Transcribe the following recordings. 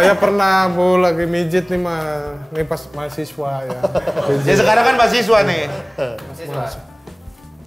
Saya pernah bu lagi mijit nih mah, nih pas mahasiswa ya. Ya sekarang kan mahasiswa nih.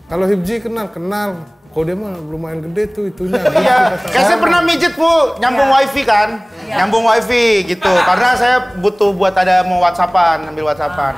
Kalau Hibji kenal, kenal. Kok dia mah lumayan gede tuh itunya. Iya, kayak saya pernah mijit bu, nyambung wifi kan, nyambung wifi gitu. Karena saya butuh buat ada mau whatsappan, ambil whatsappan.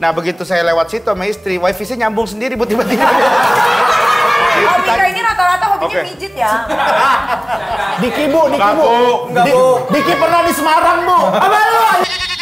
Nah begitu saya lewat situ sama istri, wifi saya nyambung sendiri bu tiba-tiba. Oh, Hobinya Oke. mijit ya. Diki bu, Diki Enggak, bu. Enggak bu. Diki pernah di Semarang bu. Apa lu?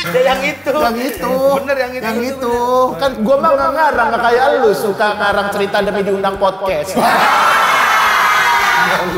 Ya, yang itu. Yang itu. Bener yang itu. Yang itu. Kan gua mah nggak ngarang, nggak kayak lu suka ngarang cerita demi diundang podcast.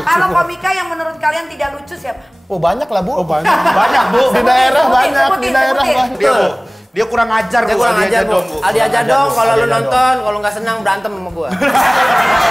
Kalau komika yang menurut kalian tidak lucu siapa? Oh banyak lah bu. Oh banyak. Banyak bu. Di daerah banyak, di daerah banyak. Dia bu, dia kurang ajar Dia bu. kurang Aldi aja bu. dong bu. Aldi aja dong kalau lu nonton, kalau nggak senang berantem sama gua.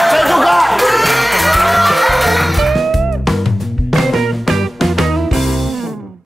Saya juga.